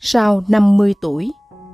sau 50 tuổi,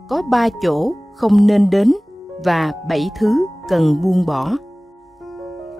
có ba chỗ không nên đến và bảy thứ cần buông bỏ.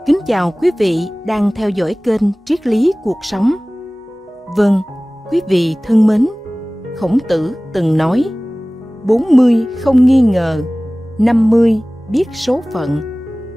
Kính chào quý vị đang theo dõi kênh Triết lý cuộc sống. Vâng, quý vị thân mến, Khổng Tử từng nói: 40 không nghi ngờ, 50 biết số phận,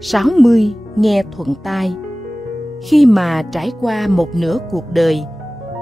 60 nghe thuận tai. Khi mà trải qua một nửa cuộc đời,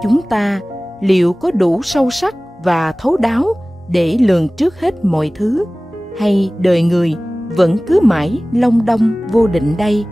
chúng ta liệu có đủ sâu sắc và thấu đáo để lường trước hết mọi thứ. Hay đời người vẫn cứ mãi long đong vô định đây.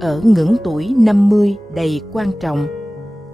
Ở ngưỡng tuổi 50 đầy quan trọng.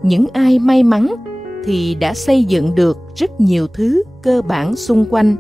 Những ai may mắn thì đã xây dựng được rất nhiều thứ cơ bản xung quanh.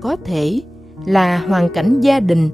Có thể là hoàn cảnh gia đình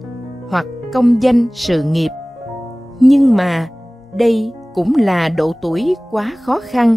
hoặc công danh sự nghiệp. Nhưng mà đây cũng là độ tuổi quá khó khăn.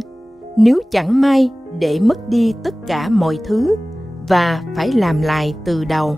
Nếu chẳng may để mất đi tất cả mọi thứ và phải làm lại từ đầu.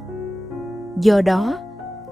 Do đó,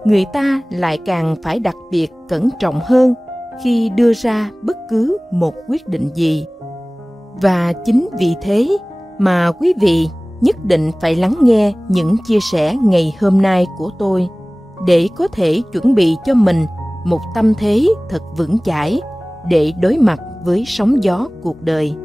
người ta lại càng phải đặc biệt cẩn trọng hơn khi đưa ra bất cứ một quyết định gì. Và chính vì thế mà quý vị nhất định phải lắng nghe những chia sẻ ngày hôm nay của tôi để có thể chuẩn bị cho mình một tâm thế thật vững chãi để đối mặt với sóng gió cuộc đời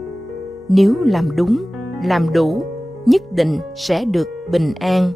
nếu làm đúng, làm đủ, nhất định sẽ được bình an.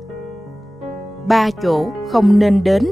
Ba chỗ không nên đến.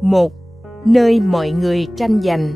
Một, nơi mọi người tranh giành.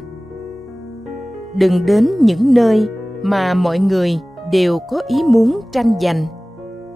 Đừng đến những nơi mà mọi người đều có ý muốn tranh giành,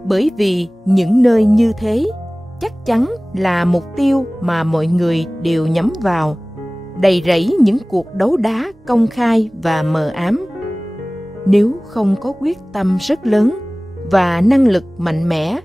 bởi vì những nơi như thế chắc chắn là mục tiêu mà mọi người đều nhắm vào, đầy rẫy những cuộc đấu đá công khai và mờ ám nếu không có quyết tâm rất lớn và năng lực mạnh mẽ,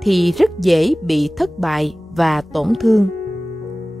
thì rất dễ bị thất bại và tổn thương.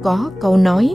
Có câu nói,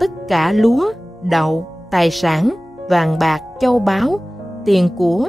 tất cả lúa, đậu, tài sản, vàng bạc, châu báu, tiền của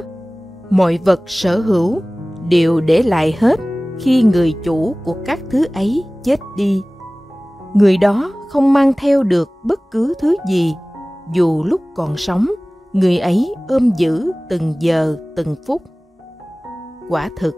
mọi vật sở hữu đều để lại hết khi người chủ của các thứ ấy chết đi. Người đó không mang theo được bất cứ thứ gì dù lúc còn sống người ấy ôm giữ từng giờ, từng phút. Quả thực,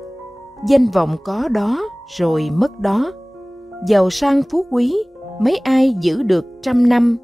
danh vọng có đó rồi mất đó. Giàu sang phú quý, mấy ai giữ được trăm năm?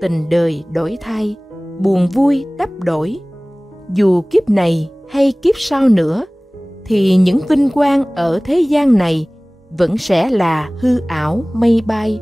Tình đời đổi thay, buồn vui đắp đổi. Dù kiếp này hay kiếp sau nữa, thì những vinh quang ở thế gian này vẫn sẽ là hư ảo mây bay.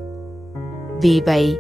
Vì vậy,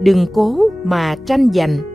đừng cố mà tranh giành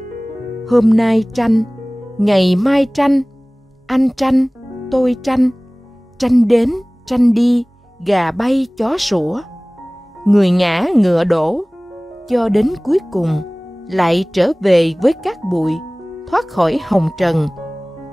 hôm nay tranh, ngày mai tranh, anh tranh, tôi tranh. Tranh đến, tranh đi, gà bay, chó sủa. Người ngã, ngựa đổ. Cho đến cuối cùng, lại trở về với các bụi, thoát khỏi hồng trần.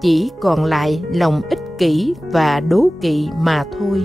Chỉ còn lại lòng ích kỷ và đố kỵ mà thôi.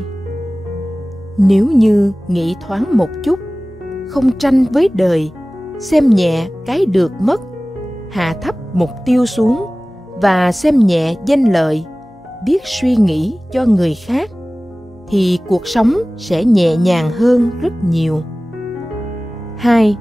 Nếu như nghĩ thoáng một chút, không tranh với đời, xem nhẹ cái được mất hạ thấp mục tiêu xuống và xem nhẹ danh lợi biết suy nghĩ cho người khác thì cuộc sống sẽ nhẹ nhàng hơn rất nhiều. 2.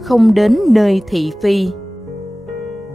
Không đến nơi thị phi.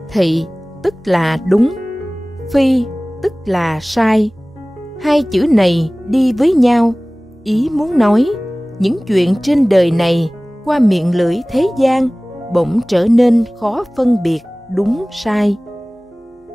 Thị tức là đúng, phi tức là sai. Hai chữ này đi với nhau, ý muốn nói những chuyện trên đời này qua miệng lưỡi thế gian bỗng trở nên khó phân biệt đúng, sai.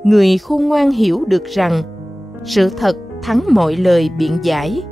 Người khôn ngoan hiểu được rằng, sự thật thắng mọi lời biện giải.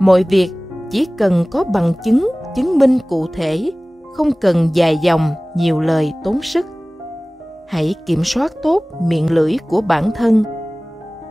Mọi việc chỉ cần có bằng chứng chứng minh cụ thể, không cần dài dòng, nhiều lời tốn sức. Hãy kiểm soát tốt miệng lưỡi của bản thân.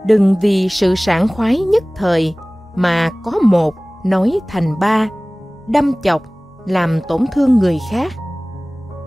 Đừng vì sự sảng khoái nhất thời mà có một, nói thành ba, đâm chọc, làm tổn thương người khác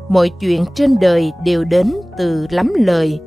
mọi chuyện trên đời đều đến từ lắm lời.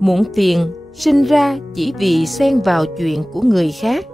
Muộn phiền, sinh ra chỉ vì xen vào chuyện của người khác.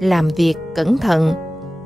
Làm việc cẩn thận,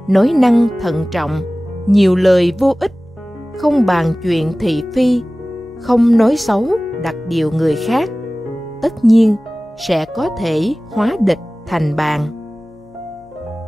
nói năng thận trọng, nhiều lời vô ích, không bàn chuyện thị phi, không nói xấu đặt điều người khác, tất nhiên sẽ có thể hóa địch thành bàn.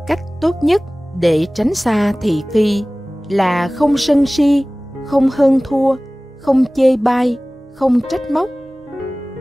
Cách tốt nhất để tránh xa thị phi là không sân si không hơn thua, không chê bai, không trách móc.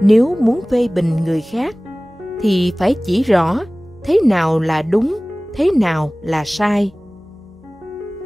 Nếu muốn phê bình người khác, thì phải chỉ rõ thế nào là đúng, thế nào là sai.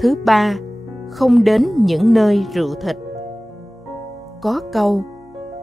Thứ ba, không đến những nơi rượu thịt. Có câu,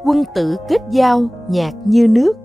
quân tử kết giao nhạt như nước,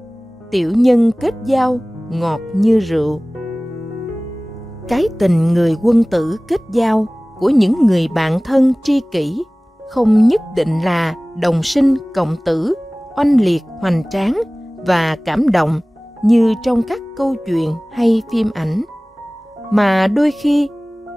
tiểu nhân kết giao ngọt như rượu. Cái tình người quân tử kết giao của những người bạn thân tri kỷ, không nhất định là đồng sinh, cộng tử, oanh liệt, hoành tráng và cảm động như trong các câu chuyện hay phim ảnh, mà đôi khi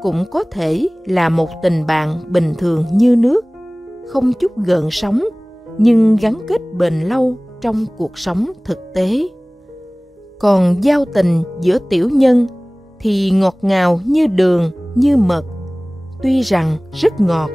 cũng có thể là một tình bạn bình thường như nước, không chút gợn sóng nhưng gắn kết bền lâu trong cuộc sống thực tế. Còn giao tình giữa tiểu nhân thì ngọt ngào như đường, như mật tuy rằng rất ngọt,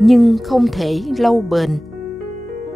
nhưng không thể lâu bền.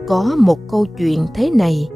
Có một câu chuyện thế này.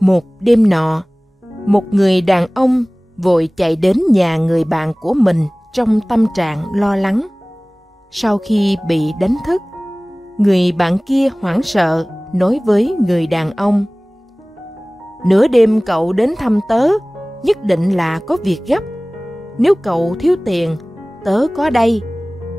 Một đêm nọ, một người đàn ông vội chạy đến nhà người bạn của mình trong tâm trạng lo lắng. Sau khi bị đánh thức, người bạn kia hoảng sợ, nói với người đàn ông, nửa đêm cậu đến thăm tớ, nhất định là có việc gấp. Nếu cậu thiếu tiền, tớ có đây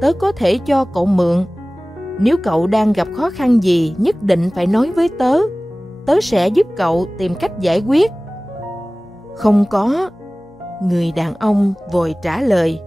tớ có thể cho cậu mượn. Nếu cậu đang gặp khó khăn gì, nhất định phải nói với tớ. Tớ sẽ giúp cậu tìm cách giải quyết. Không có. Người đàn ông vội trả lời.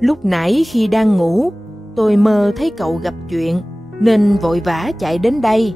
Lúc nãy khi đang ngủ, tôi mơ thấy cậu gặp chuyện, nên vội vã chạy đến đây.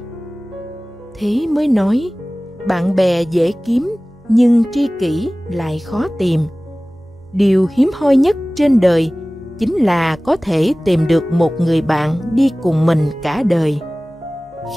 Thế mới nói, bạn bè dễ kiếm, nhưng tri kỷ lại khó tìm. Điều hiếm hoi nhất trên đời chính là có thể tìm được một người bạn đi cùng mình cả đời.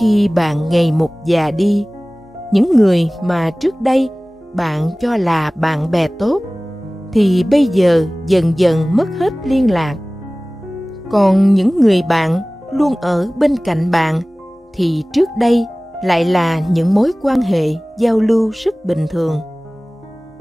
Khi bạn ngày một già đi, những người mà trước đây bạn cho là bạn bè tốt, thì bây giờ dần dần mất hết liên lạc. Còn những người bạn luôn ở bên cạnh bạn, thì trước đây lại là những mối quan hệ giao lưu rất bình thường.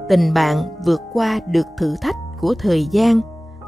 Tình bạn vượt qua được thử thách của thời gian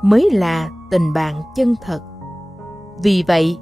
mới là tình bạn chân thật vì vậy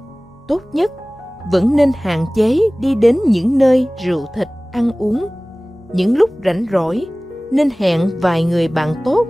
tốt nhất vẫn nên hạn chế đi đến những nơi rượu thịt ăn uống những lúc rảnh rỗi nên hẹn vài người bạn tốt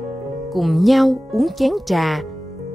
cùng nhau uống chén trà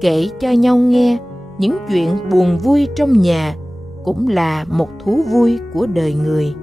kể cho nhau nghe những chuyện buồn vui trong nhà cũng là một thú vui của đời người.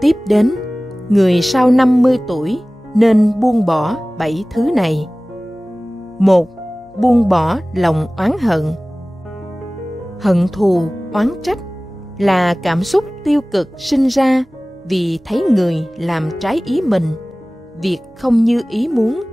Tiếp đến, người sau 50 tuổi nên buông bỏ bảy thứ này một Buông bỏ lòng oán hận. Hận thù, oán trách là cảm xúc tiêu cực sinh ra vì thấy người làm trái ý mình, việc không như ý muốn,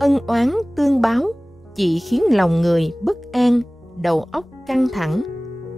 ân oán tương báo chỉ khiến lòng người bất an, đầu óc căng thẳng,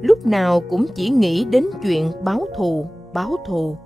lúc nào cũng chỉ nghĩ đến chuyện báo thù, báo thù.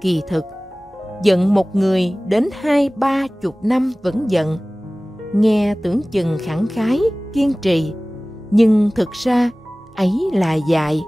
Kỳ thực, giận một người đến hai ba chục năm vẫn giận, nghe tưởng chừng khẳng khái, kiên trì, nhưng thực ra ấy là dại,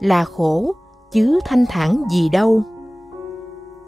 là khổ, chứ thanh thản gì đâu.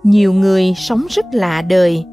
Nhiều người sống rất lạ đời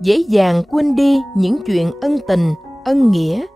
dễ dàng quên đi những chuyện ân tình ân nghĩa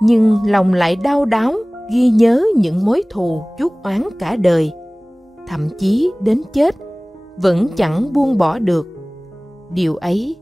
nhưng lòng lại đau đáu ghi nhớ những mối thù chuốc oán cả đời. Thậm chí đến chết vẫn chẳng buông bỏ được. Điều ấy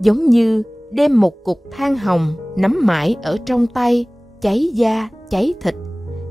giống như đem một cục than hồng nắm mãi ở trong tay, cháy da, cháy thịt,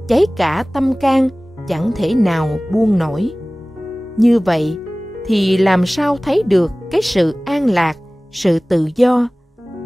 cháy cả tâm can, chẳng thể nào buông nổi. Như vậy thì làm sao thấy được cái sự an lạc, sự tự do?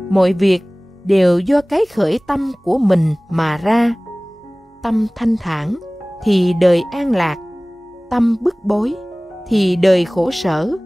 Mọi việc đều do cái khởi tâm của mình mà ra. Tâm thanh thản thì đời an lạc, tâm bức bối thì đời khổ sở.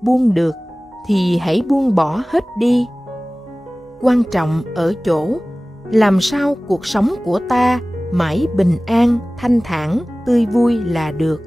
Buông được thì hãy buông bỏ hết đi quan trọng ở chỗ, làm sao cuộc sống của ta mãi bình an, thanh thản, tươi vui là được.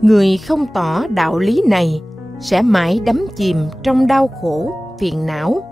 Người không tỏ đạo lý này sẽ mãi đắm chìm trong đau khổ, phiền não,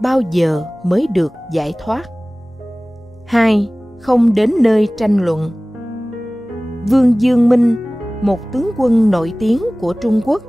bao giờ mới được giải thoát. Hai, không đến nơi tranh luận. Vương dương minh, một tướng quân nổi tiếng của trung quốc,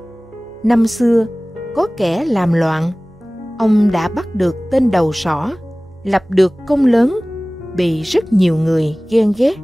năm xưa có kẻ làm loạn ông đã bắt được tên đầu sỏ, lập được công lớn, bị rất nhiều người ghen ghét.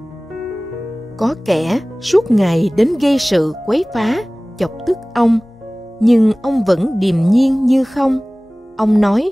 Có kẻ suốt ngày đến gây sự quấy phá, chọc tức ông, nhưng ông vẫn điềm nhiên như không. Ông nói,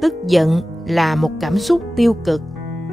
tức giận là một cảm xúc tiêu cực.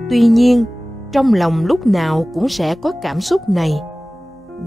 Tuy nhiên, trong lòng lúc nào cũng sẽ có cảm xúc này.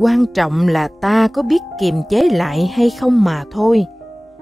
Quan trọng là ta có biết kiềm chế lại hay không mà thôi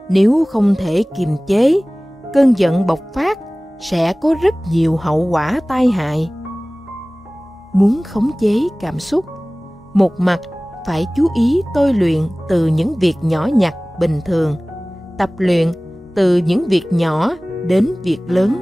nếu không thể kiềm chế, cơn giận bộc phát sẽ có rất nhiều hậu quả tai hại. Muốn khống chế cảm xúc, một mặt phải chú ý tôi luyện từ những việc nhỏ nhặt bình thường, tập luyện từ những việc nhỏ đến việc lớn,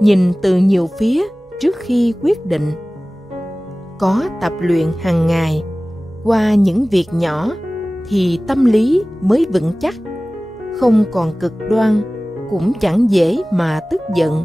nhìn từ nhiều phía trước khi quyết định. Có tập luyện hàng ngày, qua những việc nhỏ thì tâm lý mới vững chắc không còn cực đoan, cũng chẳng dễ mà tức giận.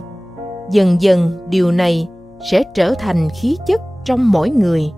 Dần dần, điều này sẽ trở thành khí chất trong mỗi người.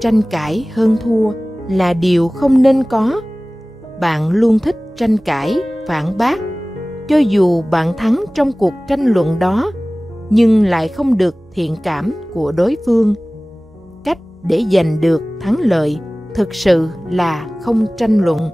Tranh cãi hơn thua là điều không nên có. Bạn luôn thích tranh cãi, phản bác. Cho dù bạn thắng trong cuộc tranh luận đó, nhưng lại không được thiện cảm của đối phương. Cách để giành được thắng lợi thực sự là không tranh luận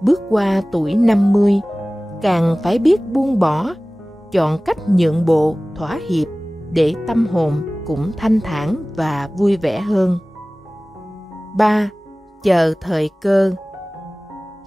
bước qua tuổi 50 càng phải biết buông bỏ chọn cách nhượng bộ thỏa hiệp để tâm hồn cũng thanh thản và vui vẻ hơn 3. Chờ thời cơ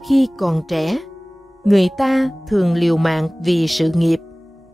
Khi còn trẻ, người ta thường liều mạng vì sự nghiệp,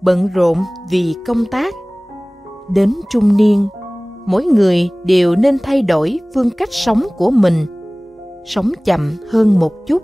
bận rộn vì công tác. Đến trung niên, mỗi người đều nên thay đổi phương cách sống của mình, sống chậm hơn một chút.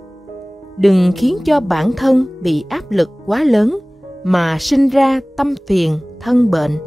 Đừng khiến cho bản thân bị áp lực quá lớn mà sinh ra tâm phiền, thân bệnh.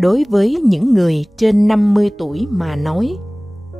Đối với những người trên 50 tuổi mà nói,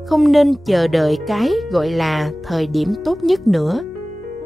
không nên chờ đợi cái gọi là thời điểm tốt nhất nữa.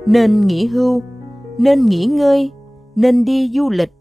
Nên nghỉ hưu nên nghỉ ngơi nên đi du lịch.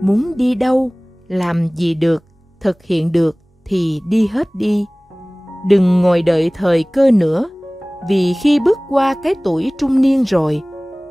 Muốn đi đâu làm gì được thực hiện được thì đi hết đi. Đừng ngồi đợi thời cơ nữa vì khi bước qua cái tuổi trung niên rồi,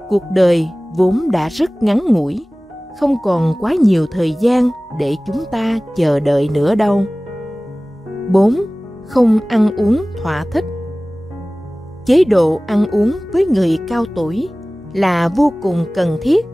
cuộc đời vốn đã rất ngắn ngủi, không còn quá nhiều thời gian để chúng ta chờ đợi nữa đâu. 4 không ăn uống thỏa thích. Chế độ ăn uống với người cao tuổi là vô cùng cần thiết,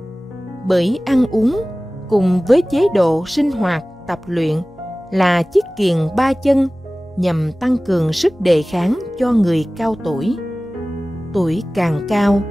bởi ăn uống cùng với chế độ sinh hoạt, tập luyện là chiếc kiềng ba chân nhằm tăng cường sức đề kháng cho người cao tuổi. Tuổi càng cao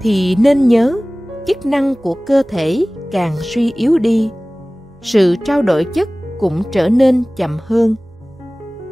thì nên nhớ chức năng của cơ thể càng suy yếu đi. Sự trao đổi chất cũng trở nên chậm hơn.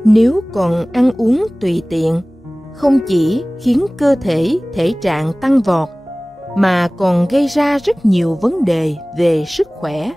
Nếu còn ăn uống tùy tiện, không chỉ khiến cơ thể thể trạng tăng vọt, mà còn gây ra rất nhiều vấn đề về sức khỏe.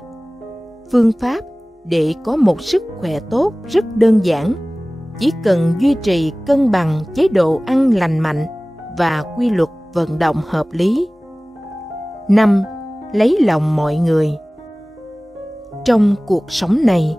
Phương pháp để có một sức khỏe tốt rất đơn giản chỉ cần duy trì cân bằng chế độ ăn lành mạnh và quy luật vận động hợp lý. 5. Lấy lòng mọi người. Trong cuộc sống này,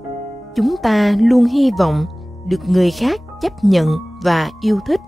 chúng ta luôn hy vọng được người khác chấp nhận và yêu thích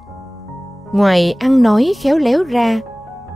ngoài ăn nói khéo léo ra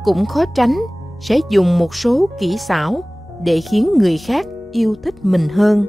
cũng khó tránh sẽ dùng một số kỹ xảo để khiến người khác yêu thích mình hơn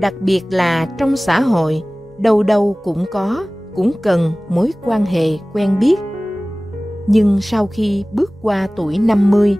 đặc biệt là trong xã hội đâu đâu cũng có, cũng cần mối quan hệ quen biết. Nhưng sau khi bước qua tuổi 50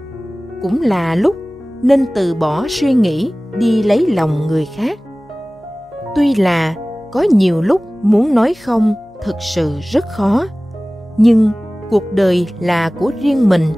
cũng là lúc nên từ bỏ suy nghĩ đi lấy lòng người khác. Tuy là có nhiều lúc muốn nói không thực sự rất khó, nhưng cuộc đời là của riêng mình,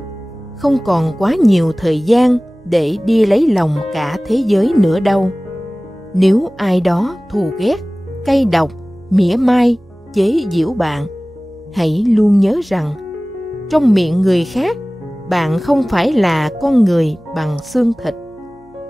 không còn quá nhiều thời gian để đi lấy lòng cả thế giới nữa đâu. Nếu ai đó thù ghét cay độc, mỉa mai, chế giễu bạn. Hãy luôn nhớ rằng, trong miệng người khác, bạn không phải là con người bằng xương thịt.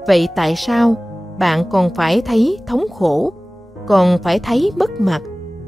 Vậy tại sao bạn còn phải thấy thống khổ, còn phải thấy mất mặt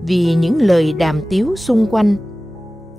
vì những lời đàm tiếu xung quanh?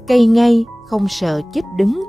Cây ngay, không sợ chết đứng.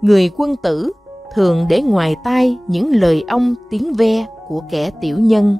Người quân tử thường để ngoài tai những lời ong tiếng ve của kẻ tiểu nhân.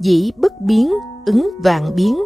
Dĩ bất biến ứng vạn biến,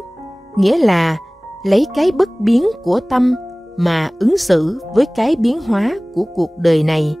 nghĩa là lấy cái bất biến của tâm mà ứng xử với cái biến hóa của cuộc đời này.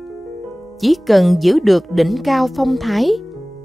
Chỉ cần giữ được đỉnh cao phong thái,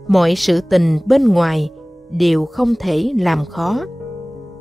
mọi sự tình bên ngoài đều không thể làm khó.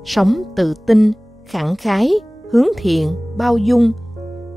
Sống tự tin, khẳng khái, hướng thiện, bao dung,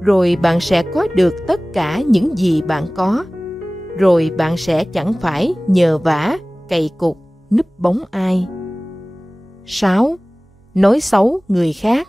rồi bạn sẽ có được tất cả những gì bạn có. Rồi bạn sẽ chẳng phải nhờ vả, cày cục, núp bóng ai. 6. Nói xấu người khác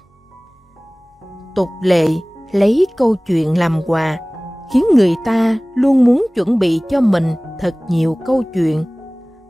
Tục lệ lấy câu chuyện làm quà, khiến người ta luôn muốn chuẩn bị cho mình thật nhiều câu chuyện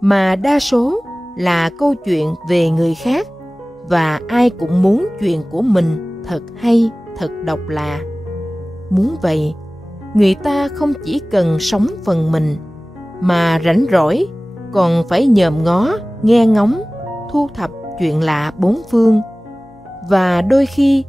mà đa số là câu chuyện về người khác, và ai cũng muốn chuyện của mình thật hay, thật độc lạ muốn vậy, người ta không chỉ cần sống phần mình, mà rảnh rỗi còn phải nhòm ngó, nghe ngóng, thu thập chuyện lạ bốn phương. Và đôi khi,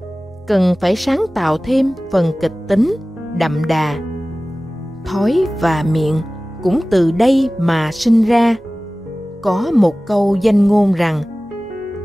cần phải sáng tạo thêm phần kịch tính, đậm đà. Thói và miệng cũng từ đây mà sinh ra. Có một câu danh ngôn rằng,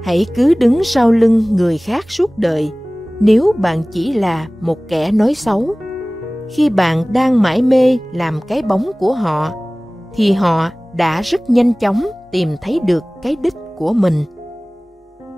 hãy cứ đứng sau lưng người khác suốt đời, nếu bạn chỉ là một kẻ nói xấu. Khi bạn đang mải mê làm cái bóng của họ, thì họ đã rất nhanh chóng tìm thấy được cái đích của mình.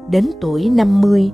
Đến tuổi 50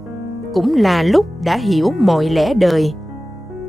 cũng là lúc đã hiểu mọi lẽ đời.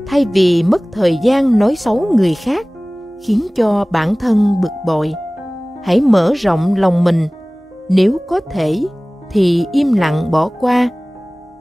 Thay vì mất thời gian nói xấu người khác khiến cho bản thân bực bội, hãy mở rộng lòng mình. Nếu có thể thì im lặng bỏ qua.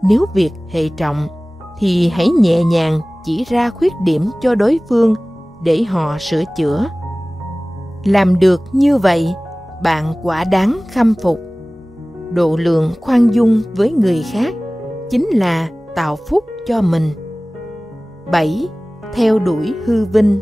Nếu việc hệ trọng thì hãy nhẹ nhàng chỉ ra khuyết điểm cho đối phương để họ sửa chữa làm được như vậy bạn quả đáng khâm phục độ lượng khoan dung với người khác chính là tạo phúc cho mình 7. Theo đuổi hư vinh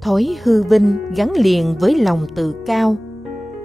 Thói hư vinh gắn liền với lòng tự cao.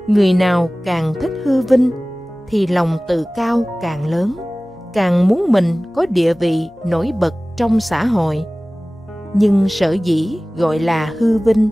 Người nào càng thích hư vinh thì lòng tự cao càng lớn, càng muốn mình có địa vị nổi bật trong xã hội nhưng sở dĩ gọi là hư vinh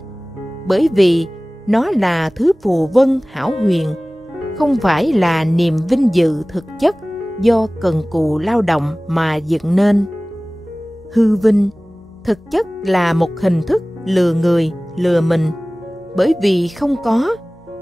bởi vì nó là thứ phù vân hảo huyền không phải là niềm vinh dự thực chất do cần cù lao động mà dựng nên. Hư vinh thực chất là một hình thức lừa người, lừa mình. Bởi vì không có,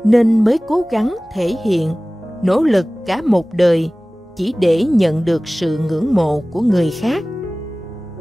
nên mới cố gắng thể hiện, nỗ lực cả một đời chỉ để nhận được sự ngưỡng mộ của người khác.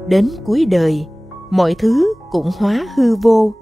Đến cuối đời, mọi thứ cũng hóa hư vô.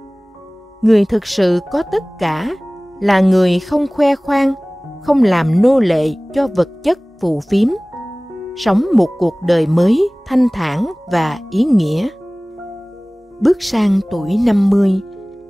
Người thực sự có tất cả là người không khoe khoang không làm nô lệ cho vật chất phù phiếm. Sống một cuộc đời mới thanh thản và ý nghĩa. Bước sang tuổi 50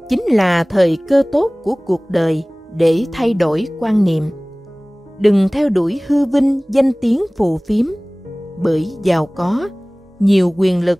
chính là thời cơ tốt của cuộc đời để thay đổi quan niệm. Đừng theo đuổi hư vinh danh tiếng phù phiếm, bởi giàu có, nhiều quyền lực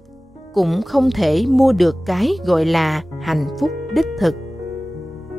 cũng không thể mua được cái gọi là hạnh phúc đích thực.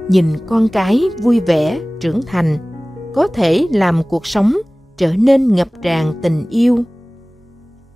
Nhìn con cái vui vẻ trưởng thành có thể làm cuộc sống trở nên ngập tràn tình yêu.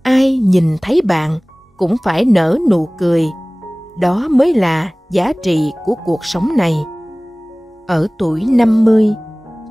Ai nhìn thấy bạn cũng phải nở nụ cười. Đó mới là giá trị của cuộc sống này. Ở tuổi 50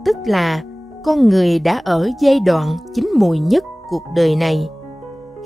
tức là con người đã ở giai đoạn chín mùi nhất cuộc đời này.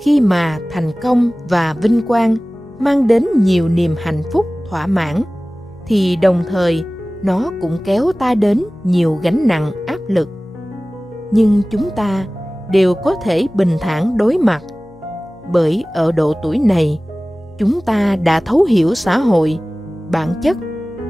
Khi mà thành công và vinh quang mang đến nhiều niềm hạnh phúc thỏa mãn, thì đồng thời nó cũng kéo ta đến nhiều gánh nặng lực. Nhưng chúng ta đều có thể bình thản đối mặt. Bởi ở độ tuổi này, chúng ta đã thấu hiểu xã hội, bản chất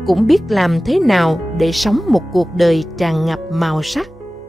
cũng biết làm thế nào để sống một cuộc đời tràn ngập màu sắc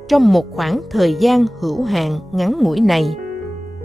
trong một khoảng thời gian hữu hạn ngắn ngủi này.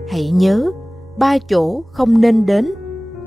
Hãy nhớ, ba chỗ không nên đến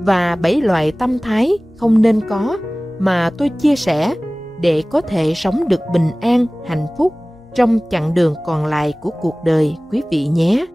và bảy loại tâm thái không nên có mà tôi chia sẻ để có thể sống được bình an, hạnh phúc trong chặng đường còn lại của cuộc đời quý vị nhé.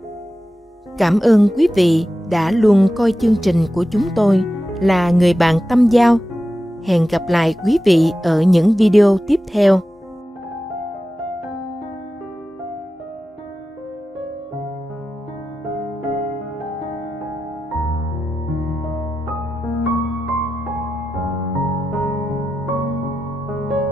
Cảm ơn quý vị đã luôn coi chương trình của chúng tôi là người bạn tâm giao. Hẹn gặp lại quý vị ở những video tiếp theo.